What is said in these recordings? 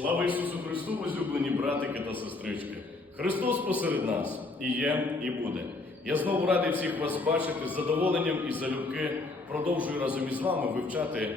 Слава Ісусу Христу, возлюблені братики та сестрички! Христос посеред нас і є, і буде. Я знову радий всіх вас бачити з задоволенням і залюбки продовжую разом із вами вивчати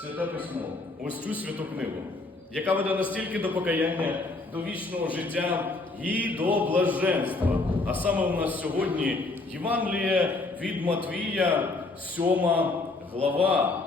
святе письмо, ось цю святу книгу, яка веде настільки до покаяння, до вічного життя і до блаженства. А саме у нас сьогодні Євангеліє від Матвія, сьома глава.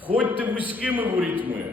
Входьте вузькими ворітьми,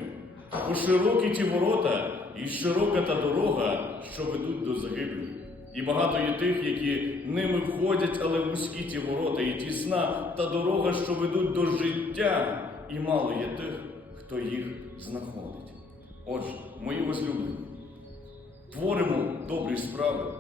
бо широкі ті ворота, і широка та дорога, що ведуть до загиблі. І багато є тих, які ними входять, але вузькі ті ворота, і тісна та дорога, що ведуть до життя, і мало є тих, хто їх знаходить. Отже, мої возлюблені, творимо добрі справи,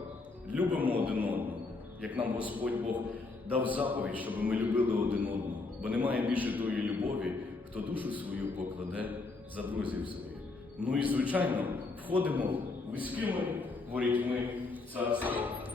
любимо один одного, як нам Господь Бог дав заповідь, щоб ми любили один одного, бо немає більше тої любові, хто душу свою покладе за друзів своїх. Ну і звичайно, входимо вузькими ворітьми Царство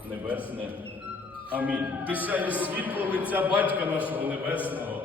Небесне. Амінь. Ти сяє світло лиця Батька нашого Небесного,